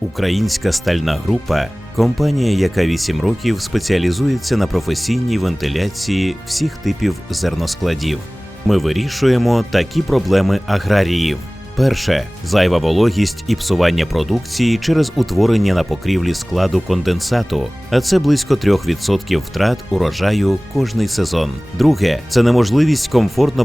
Українська стальна група компанія, яка 8 років спеціалізується на професійній вентиляції всіх типів зерноскладів. Ми вирішуємо такі проблеми аграріїв. Перше зайва вологість і псування продукції через утворення на покрівлі складу конденсату, а це близько 3% втрат урожаю кожний сезон. Друге це неможливість комфортно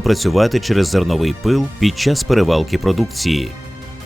працювати через зерновий пил під час перевалки продукції.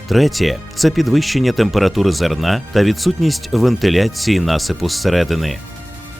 Третє це підвищення температури зерна та відсутність вентиляції насипу зсередини.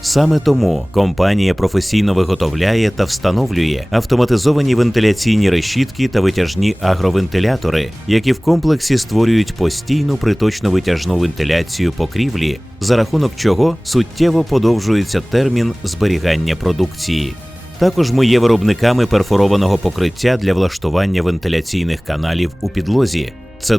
Саме тому компанія професійно виготовляє та встановлює автоматизовані вентиляційні решітки та витяжні агровентилятори, які в комплексі створюють постійну приточну витяжну вентиляцію покрівлі, за рахунок чого суттєво подовжується термін зберігання продукції. Також ми є виробниками перфорованого покриття для влаштування вентиляційних каналів у підлозі. Це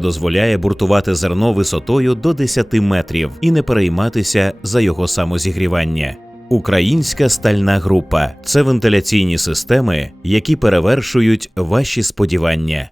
дозволяє буртувати зерно висотою до 10 метрів і не перейматися за його самозігрівання. Українська стальна група це вентиляційні системи, які перевершують ваші сподівання.